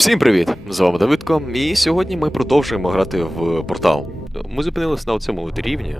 Всім привіт! З вами Давидко, і сьогодні ми продовжуємо грати в портал. Ми зупинилися на цьому рівні,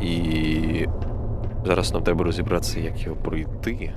і зараз нам треба розібратися, як його пройти.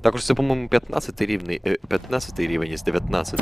Також це, по-моєму, 15 рівень, 15 рівень із 19.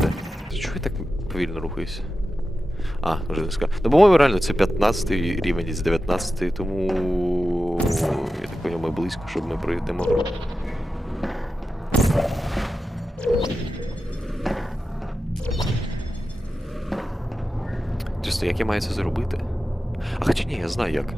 Чого я так повільно рухаюся? А, вже не сказав. Ну, по-моєму, реально це 15 рівень із 19, тому. Я так поняв, ми близько, щоб ми пройдемо гру. Чисто, як я маю це зробити? А хоча ні, я знаю як.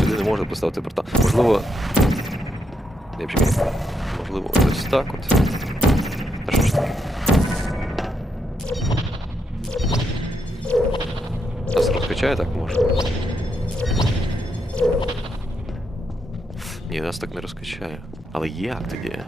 Сюди не можна поставити портал. Можливо. Не почекай. Можливо, ось так от. А що ж таке? Нас розкачає так може. Ні, нас так не розкачає. Але як тоді?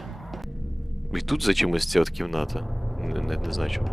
І тут за чимось ця от кімната. Не, не, не знаю чому.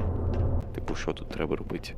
Типу, що тут треба робити?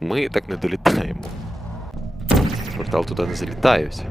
Ми так не долітаємо. Портал туди не залітають.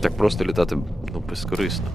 Так просто літати ну, безкорисно.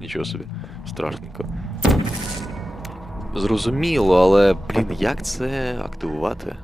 Нічого собі, страшненько. Зрозуміло, але, блін, як це активувати?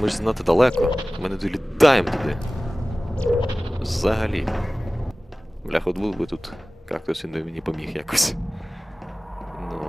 Ми ж занадто далеко. Ми не долітаємо туди. Взагалі. Бляха, от був би тут кактус, він би мені поміг якось. Ну.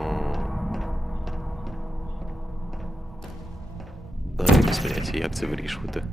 Взагалі без поняття, як це вирішувати.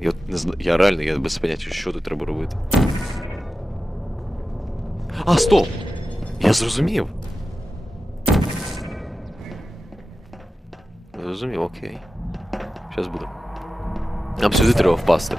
Я, от не зна... я реально я без поняття, що тут треба робити. А, стоп! Я зрозумів! Зрозумів, окей. Щас буду. Нам сюди треба впасти.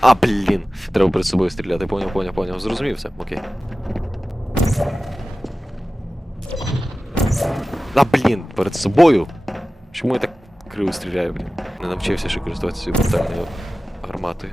А, блін! Треба перед собою стріляти, поняв, поняв, поняв. Зрозумів все, окей. А, блін, перед собою! Чому я так криво стріляю, блін? Не навчився ще користуватися цією портальною гарматою.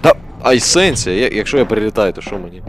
Та, ай сенсі, я- якщо я перелітаю, то що мені?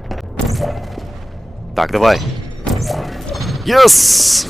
Так, давай. Єс!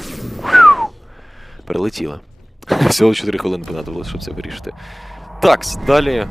Перелетіла. Всього 4 хвилини понадобилось, щоб це вирішити. Так, далі.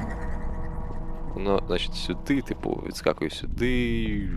Воно, значить, сюди, типу, відскакує сюди.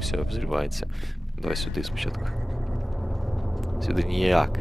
Все, взривається. Давай сюди спочатку. Сюди ніяк.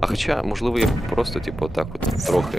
А хоча, можливо, я просто, типу, отак от трохи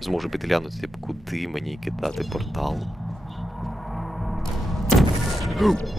зможу підглянути, типу, куди мені кидати портал.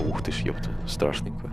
Ух ти ж, йопта, страшненько.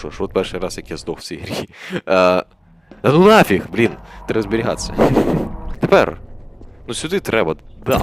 Що ж, от перший раз, як я здох в цій грі. Е, Та ну нафіг, блін, треба зберігатися. Тепер. Ну сюди треба, да.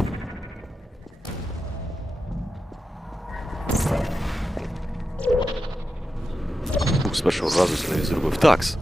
Ух, з першого разу це навіть зробив. Такс.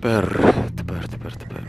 Тепер, тепер, тепер, тепер.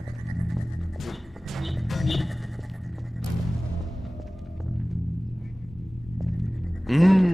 Ммм.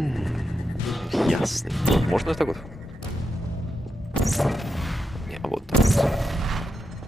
Можна так от? Ні, а от так.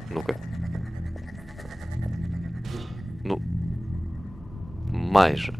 Ну-ка. Ну. Майже.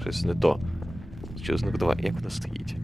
Щось не то. Ну давай, як вона стоїть?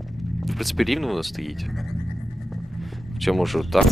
В принципі, рівно вона стоїть. Чи може так?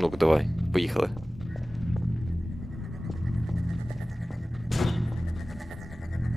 Ну-ка, давай, поїхали.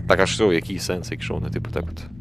Так, а що, який сенс, якщо воно, типу, так от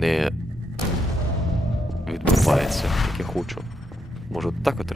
не відбувається, як я хочу. Може, так от?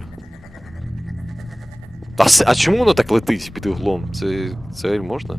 А, а чому воно так летить під углом? Це, це можна?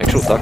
Якщо так.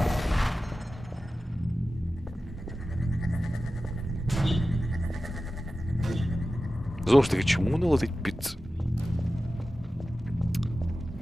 Знову ж таки, чому воно летить під.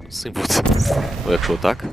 Символ. Якщо так.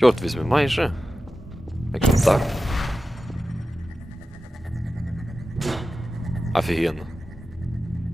Чорт візьми, майже. Якщо так. Офігенно.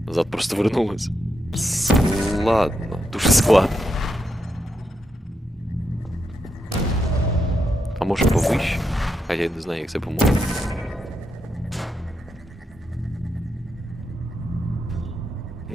Назад просто вернулись. Складно. Дуже складно. А може повище? А я не знаю, як це поможе.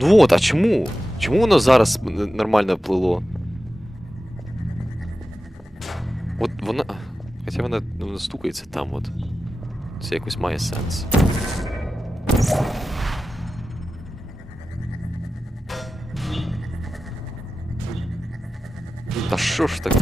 Ну от, а чому? Чому воно зараз нормально плило? От вона. Хоча вона ну, не стукається там, от. Це якось має сенс. Та що ж таке?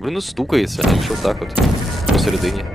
Блін, ну стукається, а якщо так от посередині.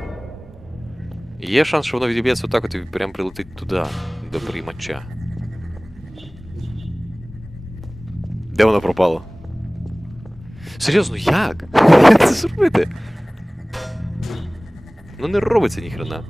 Є шанс, що воно відіб'ється отак от і прям прилетить туди, до приймача. Де воно пропало? Серйозно, як? Як це зробити? Ну не робиться ніхрена.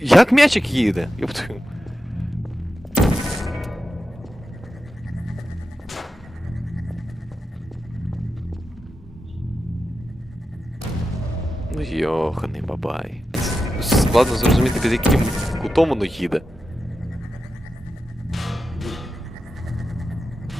Як м'ячик їде? Йопту. Ну йоханий бабай. Складно зрозуміти, під яким кутом воно їде.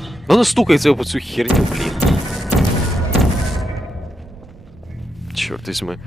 Ну воно стукається по цю херню, блін. Чорт візьми.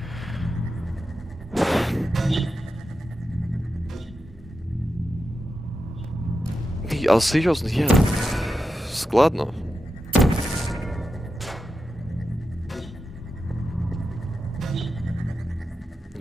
Але серйозно, я. Складно.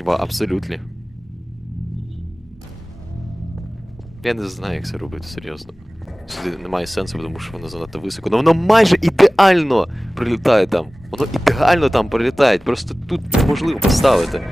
Ніба абсолютно. Я не знаю, як це робити, серйозно. Сюди немає сенсу, тому що воно занадто високо. Но воно майже ідеально прилітає там. Воно ідеально там прилітає. Просто тут неможливо поставити.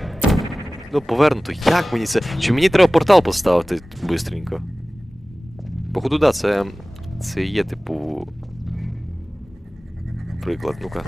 Ну, повернуто. Як мені це? Чи мені треба портал поставити бистренько? Походу, да, це. Це є, типу. Приклад, ну-ка.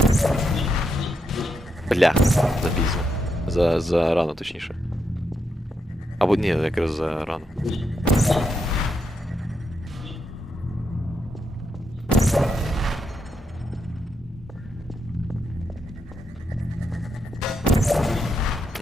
Бля, запізно. За, за рано, точніше. Або ні, якраз за рано.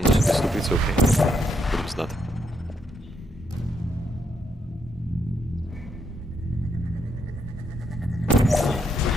Ну, ступиться, окей. Будемо знати.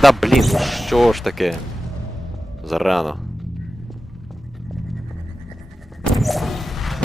Та блін, ну що ж таке? Зарано.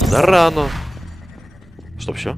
Зарано. Стоп, що?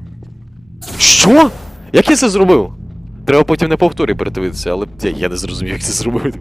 Що? Як я це зробив? Треба потім на повторі передивитися, але я, я не зрозумів, як це зробити.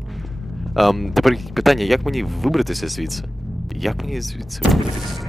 Ем, тепер питання, як мені вибратися звідси? Як мені звідси вибратися?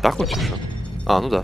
Так от чи що? А, ну да.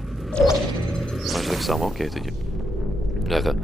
Майже так само, окей тоді. Ага.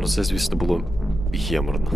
Ну це, звісно, було єморно.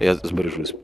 Я збережусь.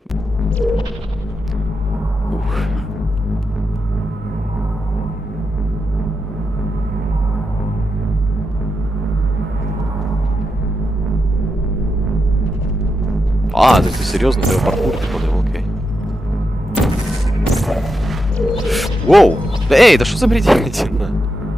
Ух. А, ти, ти серйозно, треба паркур підходив, окей. Воу! Та Ей, да що за бредятина?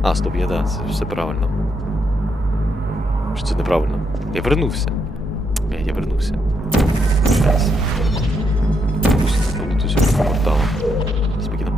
А, стоп, я да, це все правильно. Що це неправильно? Я вернувся. Я, я вернувся. Щас. Буду тут сюди по порталу. Спокійно.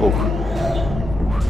Ух. Ух.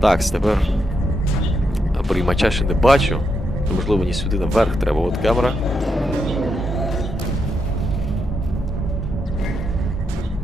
Так, тепер. Приймача ще не бачу. Можливо, мені сюди наверх треба. От камера.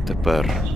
Тепер.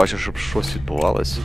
Бачу, щоб щось відбувалось.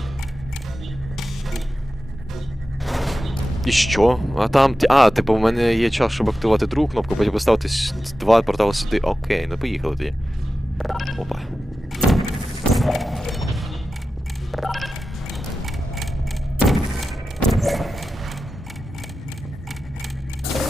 І що? А там. А, типу, в мене є час, щоб активувати другу кнопку, потім поставити два портали сюди. Окей, ну поїхали тоді. Опа.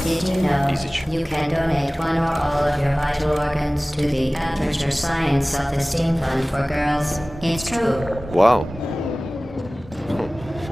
Did you know you can donate one or all of your vital organs to the Aperture Science Self-Esteem Fund for Girls? It's true. Вау.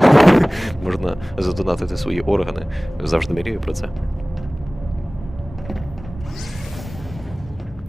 Можна задонатити свої органи. Завжди мрію про це.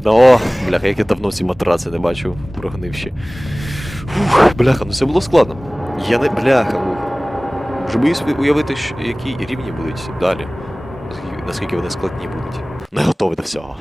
О, бляха, як я давно ці матраци не бачив, прогнивші. Фух, бляха, ну це було складно. Я не. Бляха, ну. Вже боюсь уявити, що- які рівні будуть далі. Наскільки- вони складні будуть. Не готовий до всього.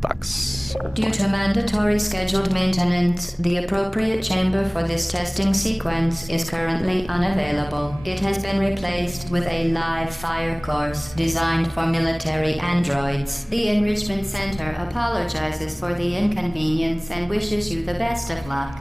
Такс. Due to mandatory scheduled maintenance, the appropriate chamber for this testing sequence is currently unavailable. It has been replaced with a live fire course designed for military androids. The Enrichment Center apologizes for the inconvenience and wishes you the best of luck.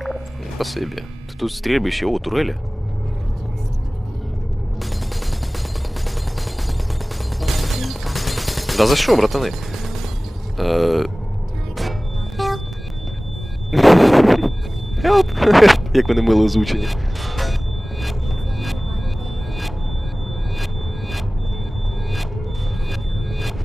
Спасибі. Тут, тут стрільбище, о, турелі. Да за що, братани? Е... Help! Як вони мило озвучені.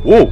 Воу!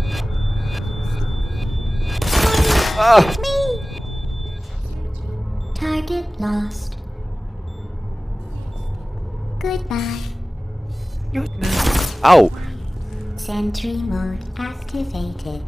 А! Target lost. Goodbye. Ау! Sentry mode activated.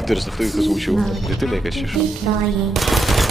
Інтересно, хто їх озвучив? Дитина якась чи що?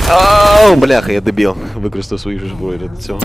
Ау, бляха, я дебіл. Використав свою ж зброю для цього.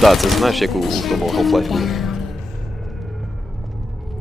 Да, це знаєш, як у, у тому Half-Life. було.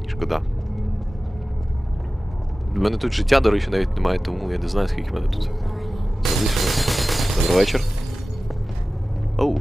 Шкода. У мене тут життя, до речі, навіть немає, тому я не знаю, скільки в мене тут залишилось. Добрий вечір. Оу.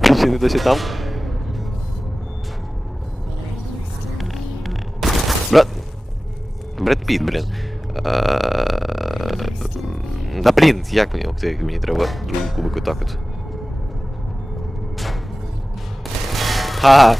Ти ще не досі там? Брат. Бред Піт, блін. Е, Да блін, як мені, Ох, як мені треба другий кубик отак от. Ха.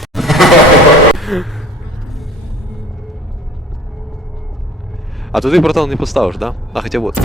А туди портал не поставиш, да? А хоча вот.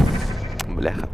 Бляха.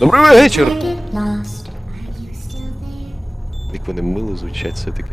Добрий вечір! Target lost. Are you still there? Як вони мило звучать все-таки.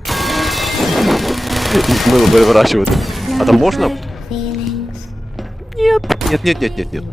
Їх мило переворачувати. А там можна? Hard feelings. Нет. Нет, нет, нет, нет, нет.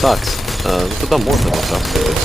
Так, а, ну туда можно вот там сказать.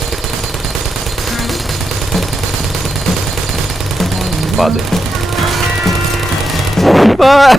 Падай. А!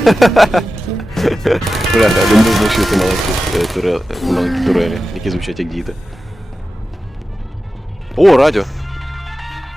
Бляха, я люблю знищити маленькі е, туре- е, маленькі турелі, які звучать як діти.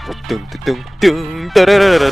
О, тум-ту-тум-тарарара.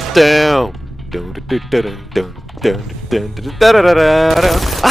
А!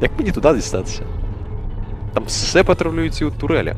Як мені туди дістатися? Там все патрулюють ці от турелі.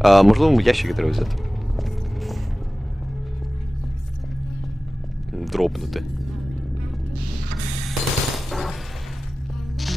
А, можливо, ящики треба взяти. Дропнути.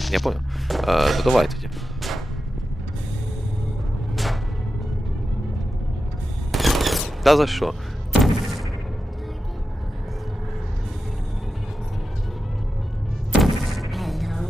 Я понял. А, ну давай тоді. Та за що? Hello.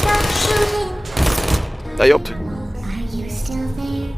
Stop shooting. Та йопт. Are you still there?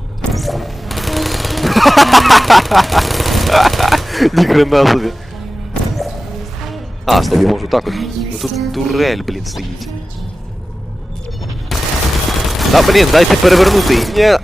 Ніхрена собі. А, стоп, я можу так от. Ну тут турель, блін, стоїть. Та блін, дайте перевернути. Ні. Are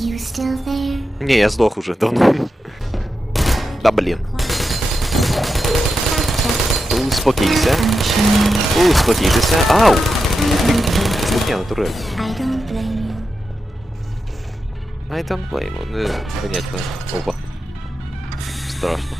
you still there? Ні, я здох уже давно. Да блін. Успокійся. Успокійтеся. Ау! Слухняна турель. I don't blame you. I don't blame you. Не понятно. Опа. Страшно.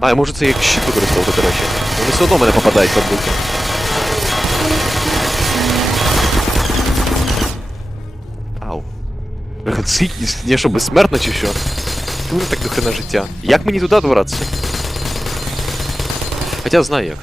А, я можу це як щит використовувати, до речі. Вони все одно мене попадають в буки. Це я що, безсмертно чи що? Чому так до хрена життя? Як мені туди добратися? Хоча знаю як.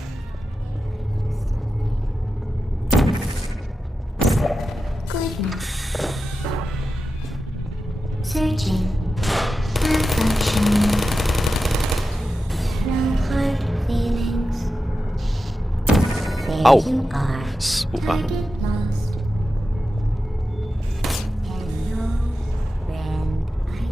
Good now. Searching.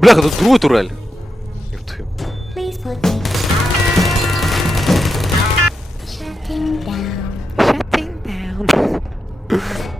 Бляха, тут друга турель!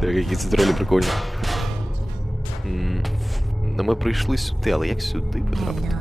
Так, які ці турелі прикольні. Ну ми прийшли сюди, але як сюди потрапити?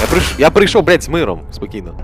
Я прийшов, я прийшов, блядь, з миром. Спокійно.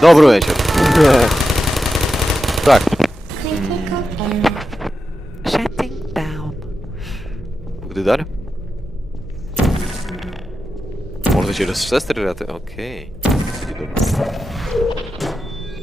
Добрий вечір. Так, Можна через все стріляти? Окей. Тоді добре.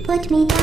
Put me down.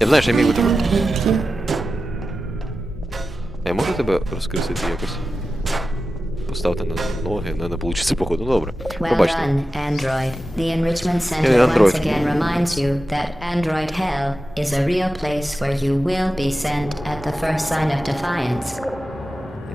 Я б, знаєш, я міг би тебе. Hate you. Я можу тебе розкресити якось? Поставити на ноги, не, не вийде походу. Ну добре. Well Пробачте. done, Android. The Enrichment Yeah, Center once Android. again reminds you that Android Hell is a real place where you will be sent at the first sign of defiance.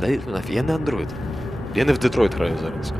Да йди нафіг, я не андроид. Я не в Детройт граю зараз.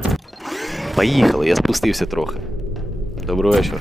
Поїхали, я спустився трохи. Добрий вечір.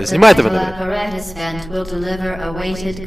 Знімайте мене.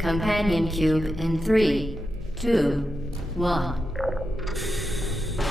companion cube.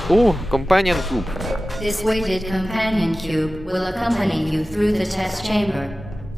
О, Companion Club. This weighted companion cube will accompany you through the test chamber.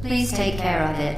Please take care of it.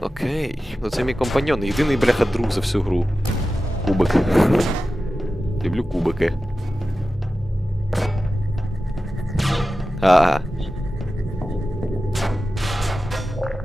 Окей. Ну це мій компаньон, єдиний бляха друг за всю гру. Кубик. Люблю кубики. Uh-huh.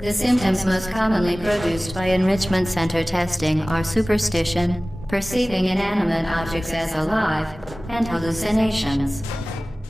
the symptoms most commonly produced by enrichment center testing are superstition, perceiving inanimate objects as alive, and hallucinations.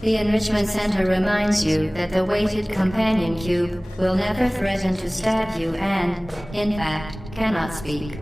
The Enrichment Center reminds you that the weighted companion cube will never threaten to stab you and, in fact, cannot speak.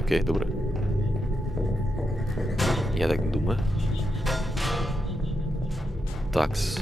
Okay, dobra. Ja tak dumę. Такс.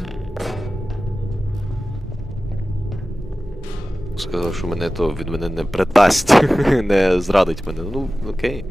Сказав, що мене то від мене не придасть, не зрадить мене. Ну, окей.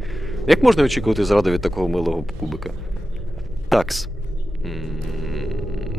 Як можна очікувати зради від такого милого кубика? Такс.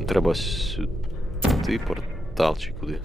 Треба сюди портал чи куди?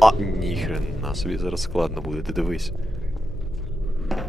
А, ніхрена собі зараз складно буде, ти дивись.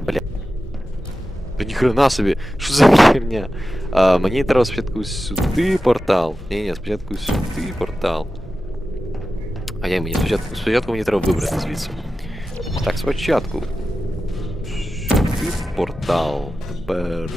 Бля. Та ніхрена собі, що за херня? А, мені треба спочатку сюди портал. Ні, ні, спочатку сюди портал. А я мені спочатку, спочатку мені треба вибрати звідси. Так, спочатку. Сюди портал. Тепер.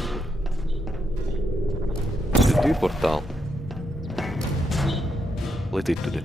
Сюди портал. Летить туди.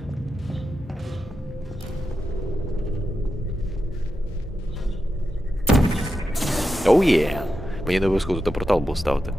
Оу є! Мені не обов'язково тут портал був ставити.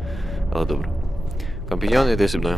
Але добре. Компаньйон, іди зі мною.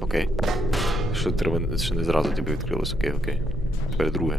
Окей. Що треба, що не зразу тобі відкрилось, окей, окей. Тепер друге.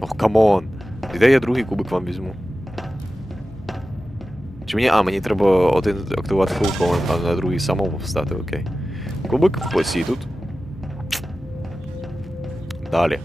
Ох, камон! Де я другий кубик вам візьму? Чи мені. А, мені треба один активувати кубиком, а на другий самому встати, окей. Кубик, посій тут. Далі.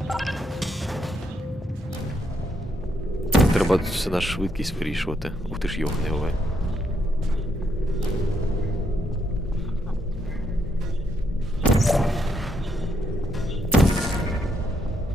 Треба все на швидкість вирішувати. Ух ти ж його не голове.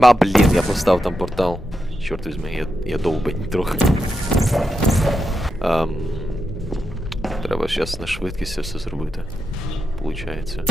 А, блін, я поставив там портал. Чорт візьми, я, я довбень трохи. Ем, треба зараз на швидкість це все зробити. Получається.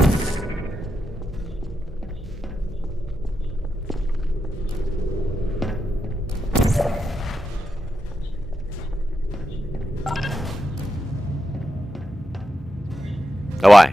Давай.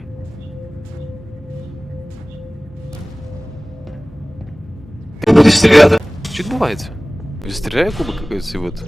Ти будеш стріляти. Що відбувається? Він стріляє кубик ці от.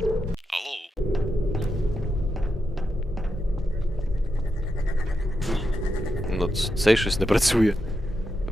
цей щось не працює.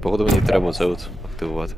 Походу мені треба це от активувати.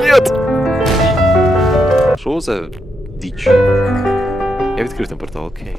Нет! Що за діч? Я відкрив там портал, окей.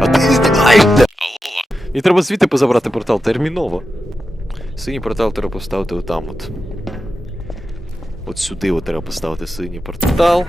А ти не знімаєшся! Мені треба звідти позабрати портал терміново. Синій портал треба поставити отам от. От сюди от треба поставити синій портал.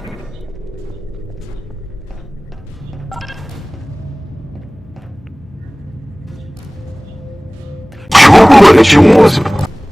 Говорить, чому?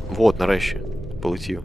Вот, нарешті. Полетів.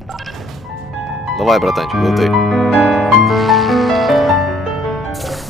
Давай, братанчик, лети. The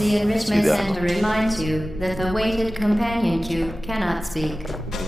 The enrichment Ідеально. center reminds you that the weighted companion cube cannot speak.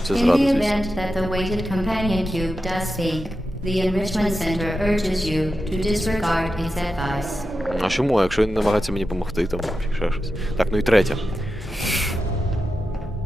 Це In зрада, the звісно. event that the weighted companion cube does speak, the enrichment center urges you to disregard its advice. А чому? Якщо він намагається мені допомогти, там чи ще щось. Так, ну і третє.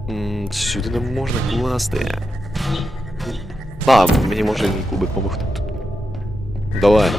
М, Сюди не можна класти. А, мені може мій кубик допомогти тут. Давай.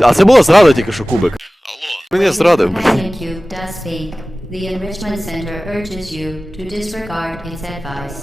А це була зрада тільки що кубик. Алло. Мене зрадив, блін. companion cube. The enrichment center urges you to disregard its advice.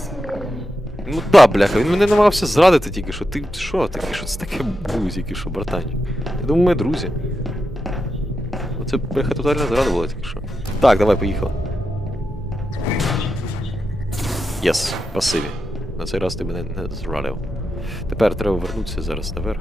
Ну да, бляха, він мене намагався зрадити тільки що. Ти що таке? Що це таке було тільки що, братанчик? Я думаю, ми друзі. Оце бляха тотальна зрада була тільки що. Так, давай, поїхали. Єс, спасибі. На цей раз ти мене не зрадив. Тепер треба вернутися зараз наверх.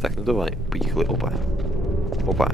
Так, ну давай, поїхали. Опа. Опа.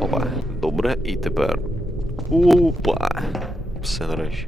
Опа. Добре, і тепер. Опа. Все нарешті.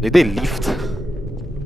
Ну йде ліфт.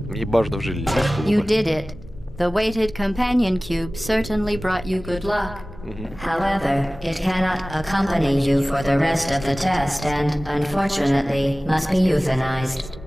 Мені бажано вже ліфт. You did it. The weighted companion cube certainly brought you good luck. However, it cannot accompany you for the rest of the test and, unfortunately, must be euthanized.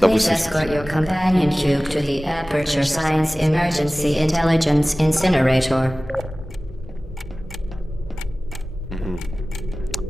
Да Please ви escort your companion cube to the Aperture Science Emergency Intelligence Incinerator.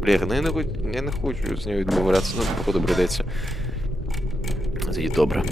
Бляха, ну я не, хоч... я не хочу з нею відмовлятися, ну, походу прийдеться. Це є добре.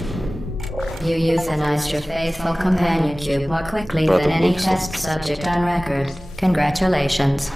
You euthanized your faithful companion cube more quickly than any test subject on record. Congratulations.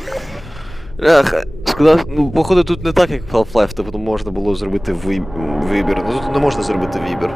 Бляха, сказав, ну, походу тут не так, як в Half-Life, тобто можна було зробити ви... вибір. Ну тут не можна зробити вибір.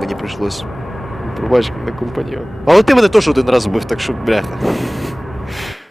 Мені прийшлось. Пробач, не компаньон. Але ти мене теж один раз вбив, так що бляха.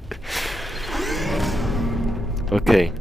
Окей.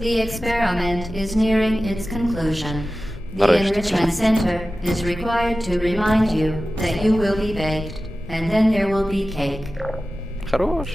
The experiment is nearing its conclusion. The enrichment center is required to remind you that you will be baked, and then there will be cake. Хорош.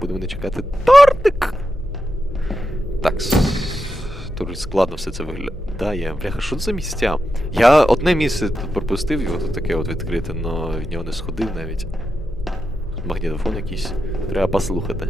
Будемо не чекати тортик. Так. Дуже складно все це виглядає. Бляха, що це за місця? Я одне місце тут пропустив, його тут таке от відкрите, але в нього не сходив навіть. Тут магнітофон якийсь. Треба послухати.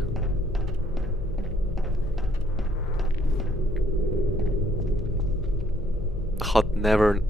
Hot never,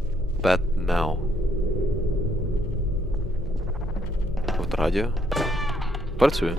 bad now. От радіо. Працює.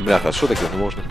Бляха, що таке не можна?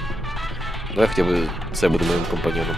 Давай хоча б це буде моїм компаньйоном.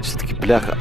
Все-таки бляха.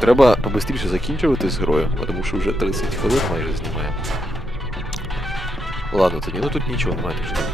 Треба побистріше закінчувати з грою, тому що вже 30 хвилин майже знімаємо. Ладно, тоді, ну тут нічого немає, так що.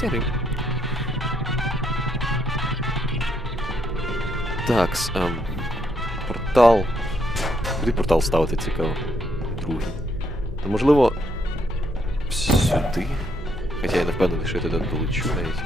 Тирим. Такс, ем. Портал. Куди портал ставити цікаво? Другий. Ну, можливо. Сюди. Хоча я не впевнений, що я туди долечу навіть.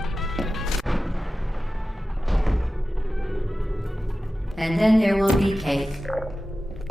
And then there will be cake.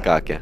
Каке.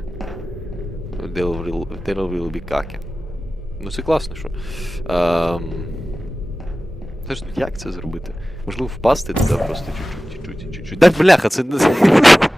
There will, there will be каке. Ну це класно, що. Ем... Та ж, як це зробити? Можливо, впасти туди просто чуть-чуть, чуть-чуть, чуть-чуть. Так, бляха, це не.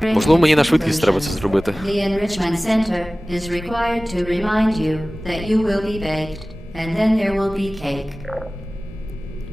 Можливо, мені на швидкість треба це зробити. The enrichment center is required to remind you that you will be baked, and then there will be cake.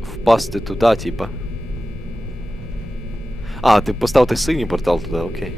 Впасти туди, типа. А, ти поставити синій портал туди, окей.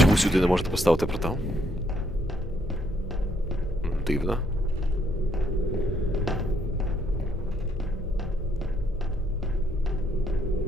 Чому сюди не можете поставити портал? Дивно.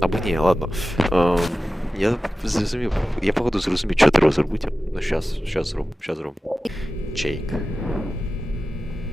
Або ні, ладно. Ем, я зрозумів. Я походу зрозумів, що треба зробити. Ну щас, щас зробимо, щас зробимо. Чейк.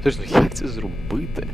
Тож, ну як це зробити?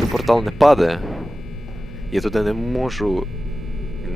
Ну, портал не падає. Я туди не можу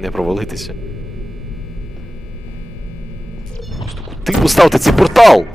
не провалитися. Просто куди поставити цей портал?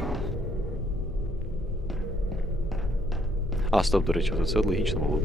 А, стоп, до речі, це логічно було б.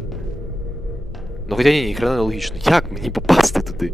Ну хоча ні, ніхрена не логічно. Як мені попасти туди?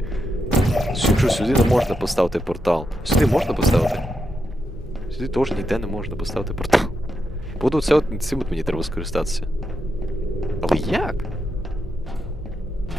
Якщо сюди не можна поставити портал. Сюди можна поставити? Сюди теж ніде не можна поставити портал. Буду це от цим от мені треба скористатися. Але як?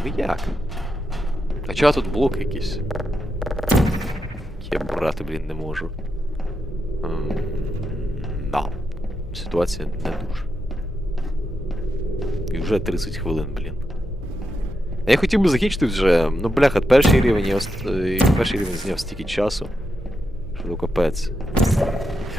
Ну як? А чого тут блоки якісь? Я брати, блін, не можу. Да. Ситуація не дуже. І вже 30 хвилин, блін. Я хотів би закінчити вже. Ну, бляха, перший рівень я е, перший рівень зняв стільки часу. Що ну капець.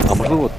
А можливо.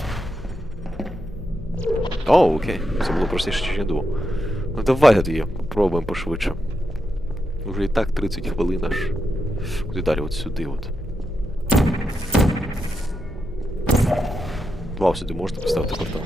О, окей. Це було простіше, ніж я думав. Ну давай тоді попробуємо пошвидше. Уже і так 30 хвилин аж. Куди далі? От сюди от. Вау, сюди можна поставити портал.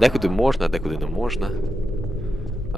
Декуди можна, а декуди не можна.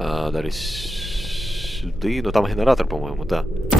А, далі сюди. Ну там генератор, по-моєму, так. Да.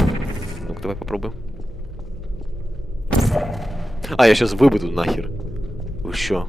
Ну-ка, давай попробуємо. А, я щас виведу нахер. Ви що?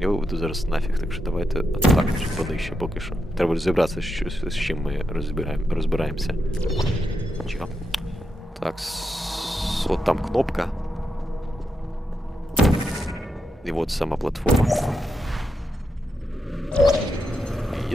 Я виведу зараз нафіг, так що давайте так, понижче поки що. Треба розібратися, що, з чим ми розбираємо, розбираємося. Чого? Так, от там кнопка. І от сама платформа.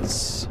Єс.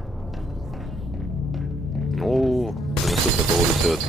Ну, це наступне поводиться.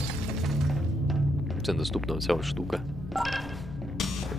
Це наступна от штука.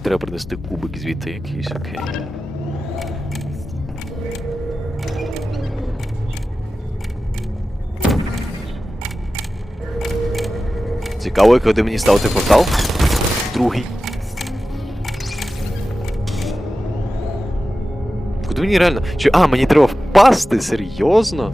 Треба принести кубик звідти якийсь, окей. Цікаво, куди мені ставити портал? Другий. Куди мені реально. Чи. А, мені треба впасти? Серйозно?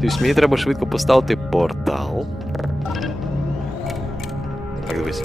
Тобто мені треба швидко поставити портал. Так, дивись.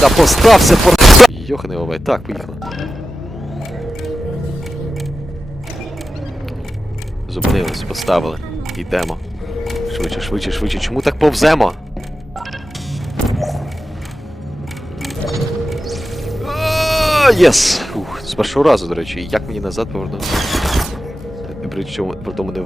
Та постався портал! Йоханий овай. Так, поїхали. Зупинились, поставили. Йдемо. Швидше, швидше, швидше. Чому так повземо? Єс! З першого разу, до речі, як мені назад повернутися? Причому при тому не,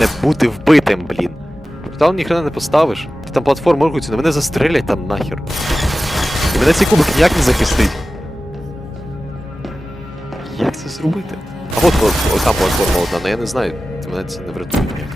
не бути вбитим, блін. Портал ніхрена не поставиш. Ти там платформа рухається, на мене застрелять там нахер. І мене цей кубик ніяк не захистить. Як це зробити? А от, там платформа одна, але я не знаю, мене це не врятує ніяк.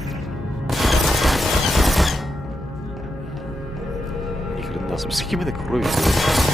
Ніхрена скільки мене крові.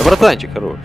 Братанчик хорош.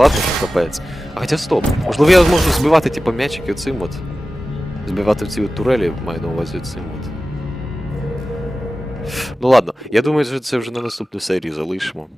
Складно, що капець. А хоча стоп. Можливо, я зможу збивати типу м'ячики оцим от. Збивати ці от турелі, маю на увазі оцим от. Ну ладно, я думаю, що це вже на наступну серію залишимо.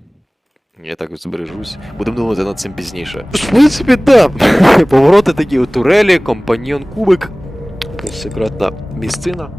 Я так от збережусь. Будемо думати над цим пізніше. В принципі, да. Повороти такі у турелі, компаньйон кубик. Секретна місцина.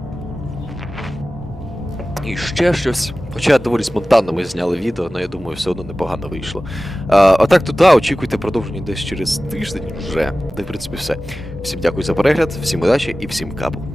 І ще щось. Хоча доволі спонтанно ми зняли відео, але я думаю, все одно непогано вийшло. А, а так то да, очікуйте продовження десь через тиждень вже. Та в принципі все. Всім дякую за перегляд, всім удачі і всім капу.